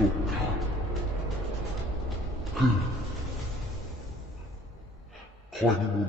สุดคือคอยนิมูล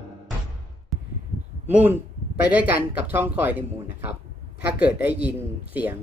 มูนไปด้วยกันกับช่องคอยในมูนนะครับ ถ้าเกิดได้ยินเสียง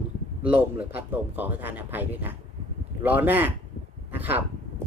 ลมหรือพัดลมขอประทานอภัยด้วยนะ ร้อนมากนะครับ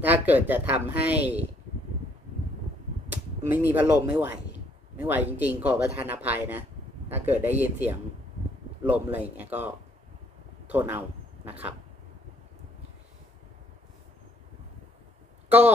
ถ้าเกิดจะทำให้ ไม่มีพัดลมไม่ไหว ไม่ไหวจริง ๆ ขอประทานอภัยนะ ถ้าเกิดได้ยินเสียงลมอะไรอย่างเงี้ยก็โทนเอานะครับ ก็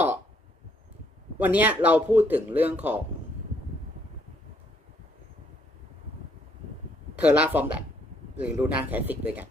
วันนี้เราพูดถึงเรื่องของเทอร่าฟอร์มแ b หรือลูน่าแคสสิกด้วยกัน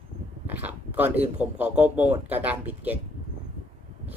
นะครับ ก่อนอื่นผมขอโกโมดกระดานบิดเก็ต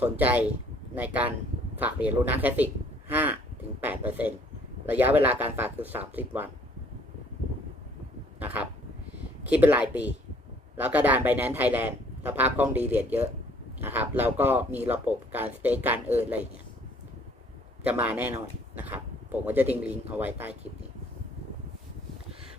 สนใจในการฝากเหรียญลูน่าแคสสิก5ถึง8เปอร์เซ็นระยะเวลาการฝากคือ 30 วันนะครับ คิดเป็นรายปี แล้วกระดานไบแนนไทยแลนด์สภาพคล่องดีเหรียญเยอะ นะครับ แล้วก็มีระบบการสเตกการเอิร์อะไรเงี้ยจะมาแน่นอนนะครับ ผมก็จะทิ้งลิงก์เอาไว้ใต้คลิปนี้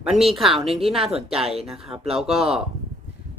มันมีข่าวหนึ่งที่น่าสนใจนะครับ แล้วก็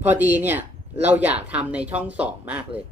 พอดีเนี่ย เราอยากทำในช่องสองมากเลย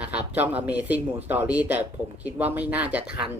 นะครับ ช่อง Amazing Moon Story แต่ผมคิดว่าไม่น่าจะทัน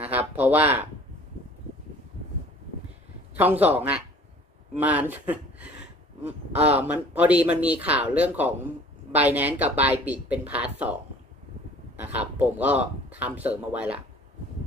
นะครับ เพราะว่า ช่องสองอะ่ะ มันเอ่อมันพอดีมันมีข่าวเรื่องของ b i n a n c e กับ b y b i t เป็นพาร์ทสองนะครับ ผมก็ทำเสริมมาไว้ละ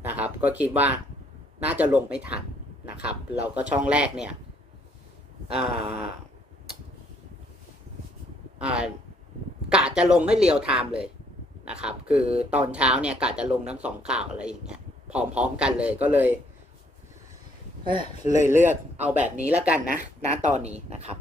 นะครับ ก็คิดว่าน่าจะลงไม่ทันนะครับ เราก็ช่องแรกเนี่ยอาอ่ากะจะลงให้เรียวไทม์เลยนะครับ คือตอนเช้าเนี่ยกะจะลงทั้งสองข่าวอะไรอย่างเงี้ยพร้อมๆกันเลยก็เลยเอ้อเลยเลือกเอาแบบนี้แล้วกันนะณตอนนี้นะครับ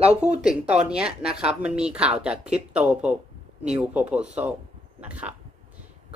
เราพูดถึงตอนนี้นะครับ มันมีข่าวจากคริปโตนิวโ r o โพโซนะครับ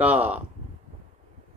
ก็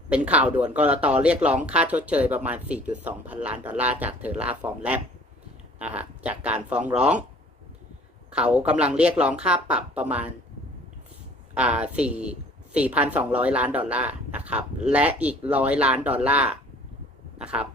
เป็นข่าวด่วนกรตเรียกร้องค่าชดเชยประมาณ 4.2 พันล้านดอลลาร์จากเทอร่าฟอร์มแลบนะฮะจากการฟ้องร้อง เขากำลังเรียกร้องค่าปรับประมาณอ่า4 4,200 ล้านดอลลาร์นะครับ และอีกร้อยล้านดอลลาร์นะครับ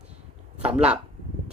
สำหรับ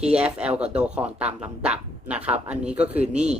TFL กับโดคอนตามลำดับนะครับ อันนี้ก็คือหนี้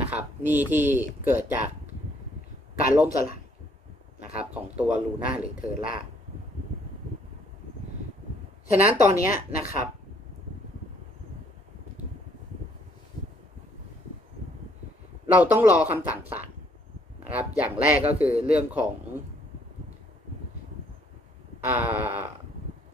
นะครับหนี้ที่เกิดจากการล่มสลายนะครับของตัวลูน่าหรือเทอร่าฉะนั้นตอนนี้นะครับ เราต้องรอคำสั่งศาลนะครับ อย่างแรกก็คือเรื่องของอ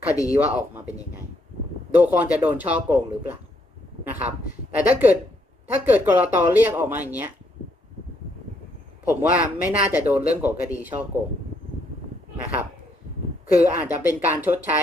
คดีว่าออกมาเป็นยังไง โดคอนจะโดนช่อโกงหรือเปล่านะครับ แต่ถ้าเกิดถ้าเกิดกรตเรียกออกมาอย่างเงี้ย ผมว่าไม่น่าจะโดนเรื่องของคดีช่อโกงนะครับ คืออาจจะเป็นการชดใช้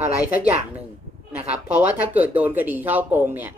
อะไรสักอย่างหนึ่งนะครับ เพราะว่าถ้าเกิดโดนคดีช่อโกงเนี่ย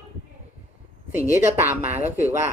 สิ่งที่จะตามมาก็คือว่า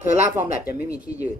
เทอร่าฟอร์มแลบจะไม่มีที่ยืน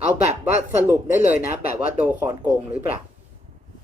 เอาแบบว่าสรุปได้เลยนะ แบบว่าโดคอนโกงหรือเปล่า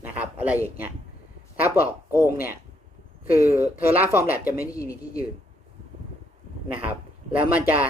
นะครับ อะไรอย่างเงี้ย ถ้าบอกโกงเนี่ย คือเทอร่าฟอร์มแลบจะไม่มีที่ยืนนะครับ แล้วมันจะ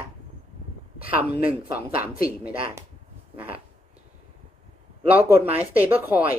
ทำหนึ่งสองสามสี่ไม่ได้นะครับรอกฎหมาย stable coin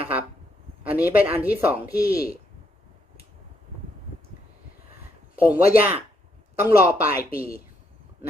นะครับ อันนี้เป็นอันที่สองที่ ผมว่ายากต้องรอปลายปี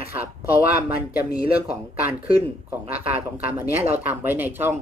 นะครับ เพราะว่ามันจะมีเรื่องของการขึ้นของราคาทองคำอันนี้เราทำไว้ในช่อง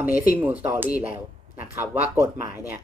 Amazing Moon Story แล้ว นะครับ ว่ากฎหมายเนี่ย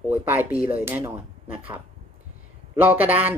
โอ้ยปลายปีเลยแน่นอนนะครับ รอกระดาน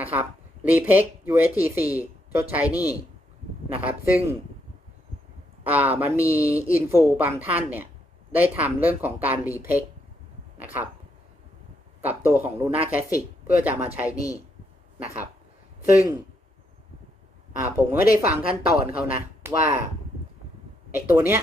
นะครับรีเพ c USTC ชดใช้นี่นะครับ ซึ่งอ่ามันมีอินฟูบางท่านเนี่ย ได้ทำเรื่องของการรีเพ c นะครับ กับตัวของ Luna Classic เพื่อจะมาใช้นี่นะครับ ซึ่งอ่าผมไม่ได้ฟังขั้นตอนเขานะ ว่าไอตัวเนี้ย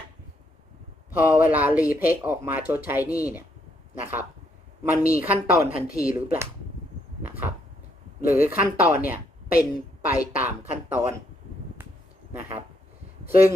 อเวลารีเพ c ออกมาชดใช้หนี้เนี่ยนะครับ มันมีขั้นตอนทันทีหรือเปล่านะครับ หรือขั้นตอนเนี่ยเป็นไปตามขั้นตอนนะครับ ซึ่ง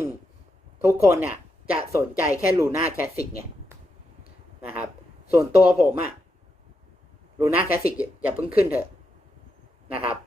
ทุกคนเนี่ยจะสนใจแค่ลูน่าแคสสิกไงนะครับ ส่วนตัวผมอะลูน่าแคสสิกอย่าเพิ่งขึ้นเถอะนะครับ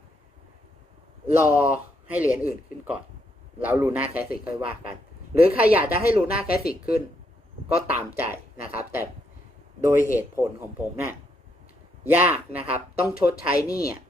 รอให้เหรียญอื่นขึ้นก่อน แล้วลูน่าแคสสิกค่อยว่ากัน หรือใครอยากจะให้ลูน่าแคสสิกขึ้น ก็ตามใจนะครับ แต่โดยเหตุผลของผมเนี่ยยากนะครับ ต้องชดใช้หนี่อะ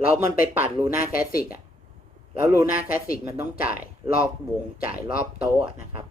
แล้วมันไปปั่นลูน่าแคสสิกอะแล้วลูน่าแคสสิกมันต้องจ่ายรอบวงจ่ายรอบโต๊ะนะครับ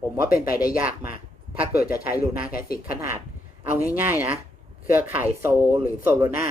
ผมว่าเป็นไปได้ยากมาก ถ้าเกิดจะใช้ลูน่าแคสสิกขนาด เอาง่าย ๆ นะ เครือข่ายโซหรือโซโลนา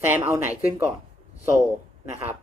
แซมเอาไหนขึ้นก่อน โซนะครับ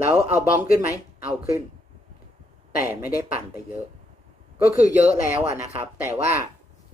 แล้วเอาบองขึ้นไหม เอาขึ้น แต่ไม่ได้ปั่นไปเยอะ ก็คือเยอะแล้วอะนะครับ แต่ว่า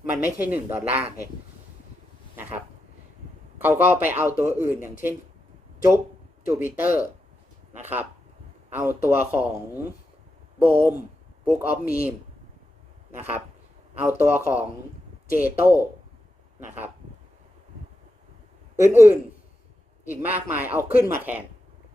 มันไม่ใช่หนึ่งดอลลาร์ไงนะครับเขาก็ไปเอาตัวอื่นอย่างเช่นจุ๊บจูปิเตอร์นะครับ เอาตัวของโบมบุ๊กออฟมีมนะครับ เอาตัวของเจโตนะครับ อื่นๆอีกมากมายเอาขึ้นมาแทน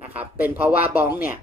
นะครับ เป็นเพราะว่าบ้องเนี่ย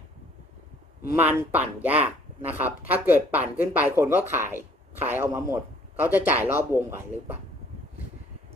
มันปั่นยาก นะครับ ถ้าเกิดปั่นขึ้นไปคนก็ขายขายออกมาหมด เขาจะจ่ายรอบวงไหวหรือเปล่า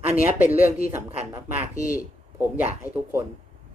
อันนี้เป็นเรื่องที่สำคัญมาก ๆ ที่ผมอยากให้ทุกคน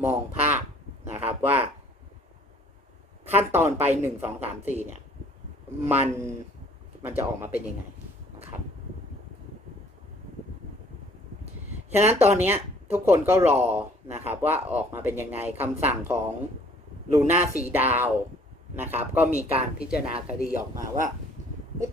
มองภาพนะครับว่า ขั้นตอนไปหนึ่งสองสามสี่เนี่ย มันมันจะออกมาเป็นยังไงนะครับ ฉะนั้นตอนนี้ทุกคนก็รอนะครับ ว่าออกมาเป็นยังไงคำสั่งของลูน่าสีดาว นะครับ ก็มีการพิจารณาคดีออกมาว่า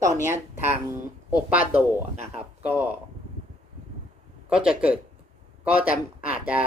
ตอนนี้ทางโอปาโดนะครับ ก็ ก็จะเกิดก็จะอาจจะ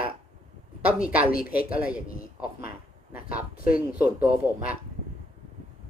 ต้องมีการรีเพคอะไรอย่างนี้ออกมานะครับ ซึ่งส่วนตัวผมอะ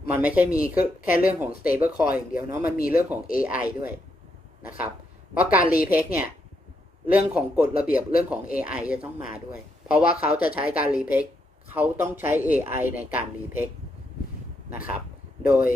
มันไม่ใช่มีแค่เรื่องของ stable coin อย่างเดียวเนาะมันมีเรื่องของ AI ด้วยนะครับ เพราะการรีเพคเนี่ย เรื่องของกฎระเบียบเรื่องของ AI จะต้องมาด้วย เพราะว่าเขาจะใช้การรีเพคเขาต้องใช้ AI ในการรีเพค นะครับ โดย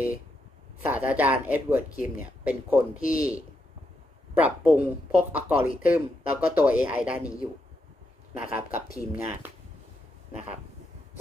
ศาสตราจารย์เอ็ดเวิร์ดคิมเนี่ยเป็นคนที่ปรับปรุงพวกอัลกอริทึมแล้วก็ตัว AI ด้านนี้อยู่นะครับ กับทีมงานนะครับ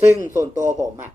ซึ่งส่วนตัวผมอะ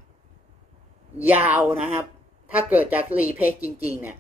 ยาวนะครับ ถ้าเกิดจะรีเพคจริง ๆ เนี่ย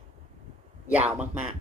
ยาวมาก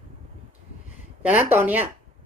ๆดังนั้นตอนนี้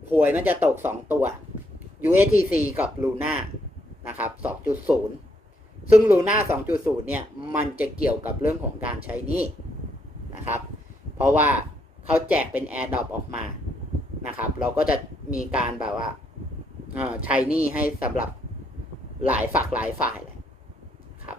หวยมันจะตกสองตัว USTC กับ Luna นะครับ2.0 ซึ่ง Luna 2.0 เนี่ย มันจะเกี่ยวกับเรื่องของการใช้นี้นะครับ เพราะว่าเขาแจกเป็น AirDrop ออกมานะครับ เราก็จะมีการแบบว่าใช้นี้ให้สำหรับหลายฝักหลายฝ่ายเลยครับ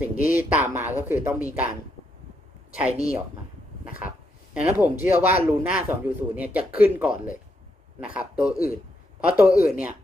สิ่งที่ตามมาก็คือต้องมีการใช้นี้ออกมานะครับดังนั้นผมเชื่อว่า Luna 2.0 เนี่ยจะขึ้นก่อนเลยนะครับ ตัวอื่น เพราะตัวอื่นเนี่ย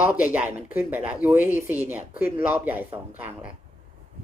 รอบใหญ่ ๆ มันขึ้นไปแล้ว USDC เนี่ยขึ้นรอบใหญ่สองครั้งแล้ว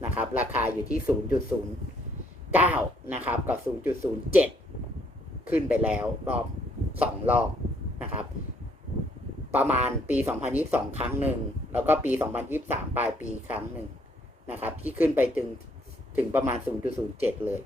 นะครับ ราคาอยู่ที่ 0.09 นะครับ กับ 0.07 ขึ้นไปแล้ว รอบสองรอบนะครับ ประมาณปี 2022 ครั้งหนึ่ง แล้วก็ปี 2023 ปลายปีครั้งหนึ่งนะครับ ที่ขึ้นไปถึงถึงประมาณ 0.07 เลย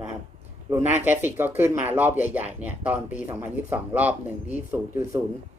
นะครับลูน่าแคสซิกก็ขึ้นมารอบใหญ่ ๆ เนี่ย ตอนปี 2022 รอบหนึ่งที่ 0.0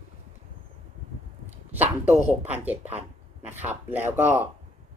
สามตัวหกพันเจ็ดพันนะครับ แล้วก็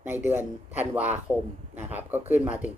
ในเดือนธันวาคมนะครับ ก็ขึ้นมาถึง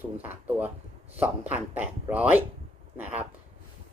0.03 ตัว 2,800 นะครับ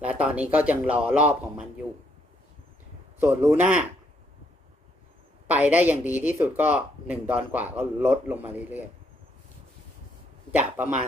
และตอนนี้ก็ยังรอรอบของมันอยู่ ส่วนลูน่าไปได้อย่างดีที่สุดก็ 1 ดอนกว่าก็ลดลงมาเรื่อยๆ จากประมาณ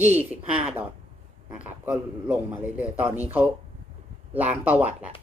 25 ดอนนะครับ ก็ลงมาเรื่อยๆ ตอนนี้เขาล้างประวัติแหละ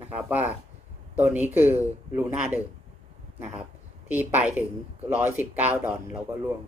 นะครับว่า ตัวนี้คือลูน่าเดิมนะครับ ที่ไปถึง119ดอนเราก็ล่วง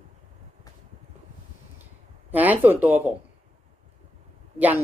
ดังนั้นส่วนตัวผม ยัง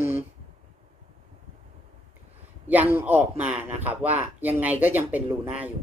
ยังออกมานะครับ ว่ายังไงก็ยังเป็นลูน่าอยู่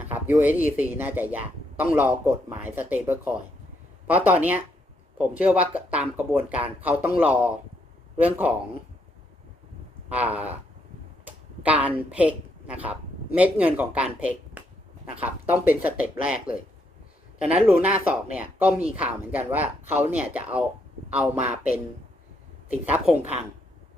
นะครับ USDC น่าจะยากต้องรอกฎหมาย stable coin เพราะตอนนี้ผมเชื่อว่าตามกระบวนการเขาต้องรอเรื่องของอการเพก นะครับ เม็ดเงินของการเพกนะครับ ต้องเป็นสเต็ปแรกเลยฉะนั้นลูน่าสองเนี่ยก็มีข่าวเหมือนกันว่าเขาเนี่ยจะเอาเอามาเป็นสินทรัพย์คงคลัง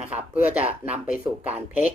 นะครับ เพื่อจะนำไปสู่การเพก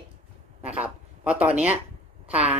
นะครับ เพราะตอนนี้ทาง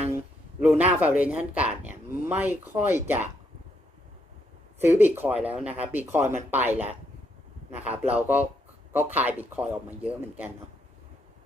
ลูน่าฟาวเดชั่นการ์ดเนี่ยไม่ค่อยจะซื้อบิตคอยแล้วนะครับบิตคอยมันไปแล้วนะครับ เราก็ก็ขายบิตคอยออกมาเยอะเหมือนกันเนาะ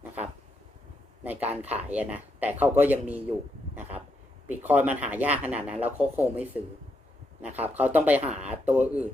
นะครับ ในการขายนะ แต่เขาก็ยังมีอยู่นะครับบิตคอยมันหายากขนาดนั้น แล้วเขาคงไม่ซื้อนะครับเขาต้องไปหาตัวอื่น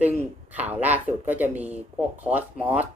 ซึ่งข่าวล่าสุดก็จะมีพวกคอสมอส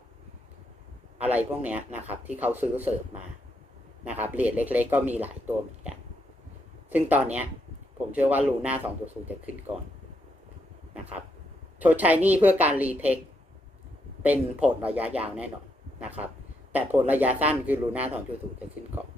อะไรพวกนี้นะครับ ที่เขาซื้อเสริมมานะครับเหรียญเล็ก ๆ ก็มีหลายตัวเหมือนกัน ซึ่งตอนนี้ผมเชื่อว่าลูน่า2.0 จะขึ้นก่อนนะครับชดใช้หนี้เพื่อการรีเทคเป็นผลระยะยาวแน่นอนนะครับ แต่ผลระยะสั้นคือลูน่า2.0จะขึ้นก่อน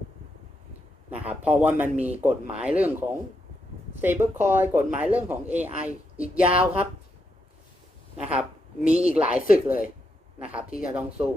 นะครับเพราะว่ามันมีกฎหมายเรื่องของ stablecoin กฎหมายเรื่องของ AI อีกยาวครับนะครับ มีอีกหลายศึกเลยนะครับ ที่จะต้องสู้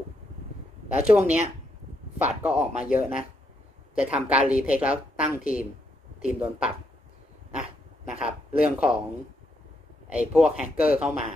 แล้วช่วงเนี้ยฝัดก็ออกมาเยอะนะ จะทำการรีเทคแล้วตั้งทีมทีมโดนปัดอะนะครับ เรื่องของไอ้พวกแฮกเกอร์เข้ามา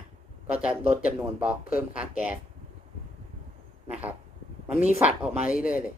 ก็จะลดจำนวนบล็อกเพิ่มค่าแก๊สนะครับ มันมีฝัดออกมาเรื่อยๆเลย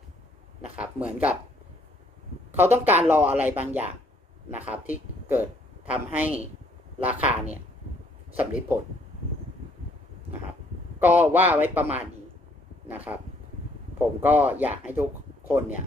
นะครับ เหมือนกับ เขาต้องการรออะไรบางอย่างนะครับ ที่เกิดทำให้ราคาเนี่ยสำลิดผลนะครับ ก็ว่าไว้ประมาณนี้นะครับ ผมก็อยากให้ทุกคนเนี่ย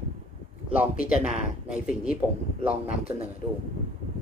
ลองพิจารณาในสิ่งที่ผมลองนำเสนอดู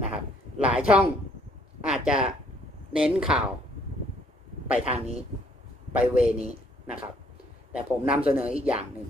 นะครับ หลายช่องอาจจะเน้นข่าวไปทางนี้ ไปเวนี้นะครับ แต่ผมนำเสนออีกอย่างหนึ่ง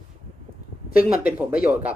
ซึ่งมันเป็นผลประโยชน์กับ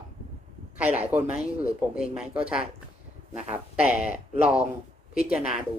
ใครหลายคนไหมหรือผมเองไหมก็ใช่นะครับ แต่ลองพิจารณาดู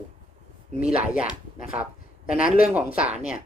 มีหลายอย่างนะครับดังนั้นเรื่องของสารเนี่ย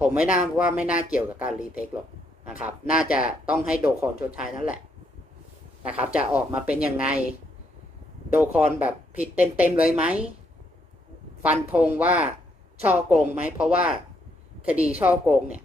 ผมไม่น่าว่าไม่น่าเกี่ยวกับการรีเทคหรอกนะครับ น่าจะต้องให้โดคอนชดใช้นั่นแหละนะครับ จะออกมาเป็นยังไงโดคอนแบบผิดเต็มๆเลยไหม ฟันธงว่าช่อโกงไหม เพราะว่า คดีช่อโกงเนี่ย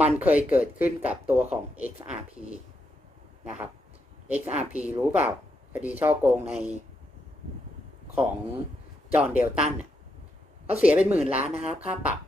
มันเคยเกิดขึ้นกับตัวของ XRP นะครับ XRP รู้เปล่า คดีช่อโกงในของจอห์นเดลตันเนี่ยเขาเสียเป็นหมื่นล้านนะครับ ค่าปรับ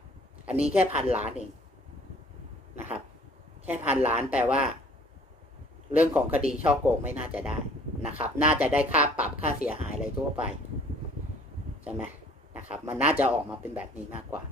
อันนี้แค่พันล้านเองนะครับ แค่พันล้านแต่ว่า เรื่องของคดีช่อโกงไม่น่าจะได้นะครับ น่าจะได้ค่าปรับค่าเสียหายอะไรทั่วไปใช่ไหมนะครับ มันน่าจะออกมาเป็นแบบนี้มากกว่า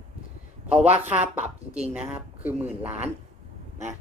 เพราะว่าค่าปรับจริง ๆนะครับ คือหมื่นล้านนะ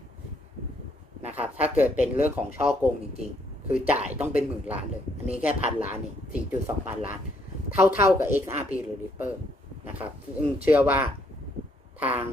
นะครับ ถ้าเกิดเป็นเรื่องของช่อโกงจริง ๆ คือจ่ายต้องเป็นหมื่นล้านเลย อันนี้แค่พันล้านนี่สี่จุดสองพันล้าน เท่าๆกับ XRP หรือ Ripple นะครับซึ่งเชื่อว่าทาง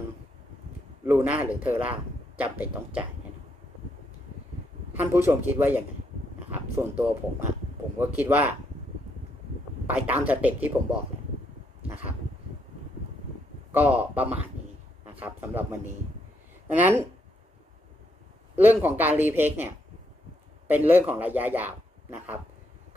ลูน่าหรือเทอร่าจำเป็นต้องจ่ายน่นอนท่านผู้ชมคิดว่าอย่างไงนะครับ ส่วนตัวผมอะผมก็คิดว่า ไปตามสเต็ปที่ผมบอกนะครับ ก็ประมาณนี้นะครับสำหรับวันนี้ ดังนั้น เรื่องของการรีเพกเนี่ย เป็นเรื่องของระยะยาวนะครับ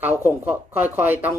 เขาคงค่อยๆต้อง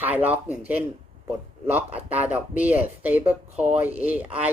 คลายล็อกอย่างเช่นปลดล็อกอัตราดอกเบี้ย stable coin AI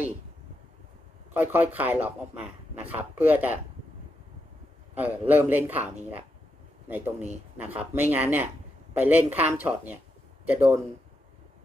ค่อยๆคคลายล็อกออกมานะครับ เพื่อจะเออเริ่มเล่นข่าวนี้แล้วในตรงนี้นะครับ ไม่งั้นเนี่ย ไปเล่นข้ามช็อตเนี่ย จะโดน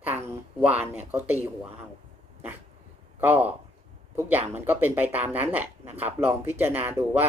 ทางวานเนี่ยเขาตีหัวเอา ก็ทุกอย่างมันก็เป็นไปตามนั้นแหละนะครับ ลองพิจารณาดูว่า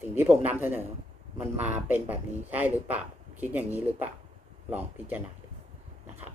สิ่งที่ผมนำเสนอ มันมาเป็นแบบนี้ใช่หรือเปล่า คิดอย่างนี้หรือเปล่า ลองพิจารณาดูนะครับ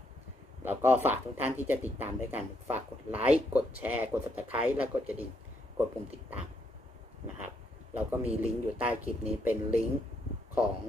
แล้วก็ฝากทุกท่านที่จะติดตามด้วยกัน ฝากกดไลค์ กดแชร์ กด subscribe แล้วกดกระดิ่ง กดปุ่มติดตามนะครับ เราก็มีลิงก์อยู่ใต้คลิปนี้เป็นลิงก์ของ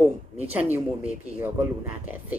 กลุ่ม Mission New Moon VP เราก็รู้หน้าแกสิ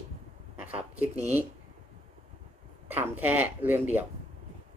นะครับ คลิปนี้ ทำแค่เรื่องเดียว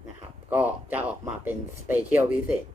นะครับ ก็จะออกมาเป็นสเปเชียลพิเศษ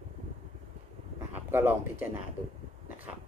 นะครับ ก็ลองพิจารณาดูนะครับ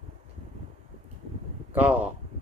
ก็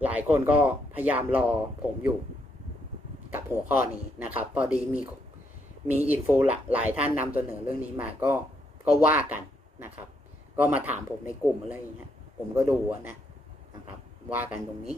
หลายคนก็พยายามรอผมอยู่กับหัวข้อนี้นะครับ พอดีมีมีอินโฟหลายท่านนำเสนอเรื่องนี้มาก็ก็ว่ากันนะครับ ก็มาถามผมในกลุ่มอะไรอย่างเงี้ยผมก็ดูนะนะครับ ว่ากันตรงนี้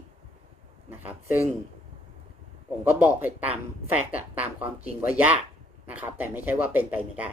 นะครับ ซึ่ง ผมก็บอกไปตามแฟกต์ตามความจริงว่ายากนะครับ แต่ไม่ใช่ว่าเป็นไปไม่ได้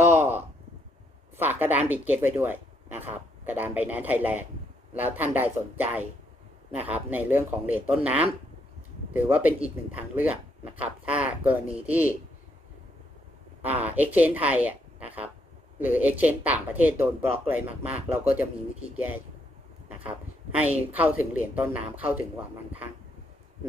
ก็ฝากกระดานบิดเก็ตไว้ด้วยนะครับ กระดานใบแนนไทยแลนด์แล้วท่านใดสนใจนะครับ ในเรื่องของเหรียญต้นน้ำถือว่าเป็นอีกหนึ่งทางเลือกนะครับ ถ้ากรณีที่อ่า exchange ไทยอะนะครับ หรือ exchange ต่างประเทศโดนบล็อกอะไรมาก ๆ เราก็จะมีวิธีแก้นะครับ ให้เข้าถึงเหรียญต้นน้ำเข้าถึงความมั่งคั่ง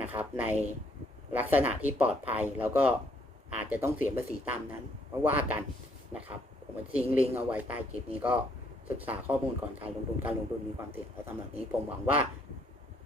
นะครับ ในลักษณะที่ปลอดภัยแล้วก็อาจจะต้องเสียภาษีตามนั้นมาว่ากันนะครับ ผมทิ้งลิงก์เอาไว้ใต้คลิปนี้ก็ศึกษาข้อมูลก่อนการลงทุนการลงทุนมีความเสี่ยงแล้วสำหรับนี้ผมหวังว่า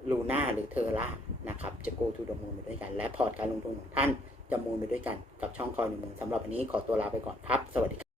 ลูน่าหรือเทอร่านะครับ จะโกทูดมูลไปด้วยกัน และพอร์ตการลงทุนของท่านจะมูลไปด้วยกันกับช่องคอยหนึ่งมือสำหรับวันนี้ขอตัวลาไปก่อนครับ สวัสดีครับ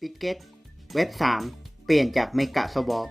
ปิเก็ตเว็บ 3 เปลี่ยนจากเมกะสวอป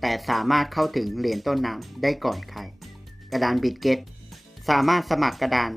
แต่สามารถเข้าถึงเหรียญต้นน้ำได้ก่อนใคร กระดานบิตเกต สามารถสมัครกระดาน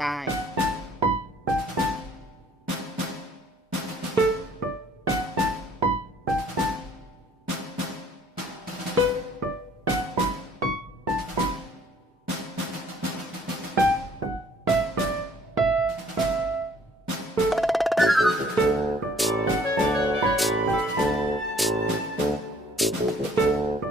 ได้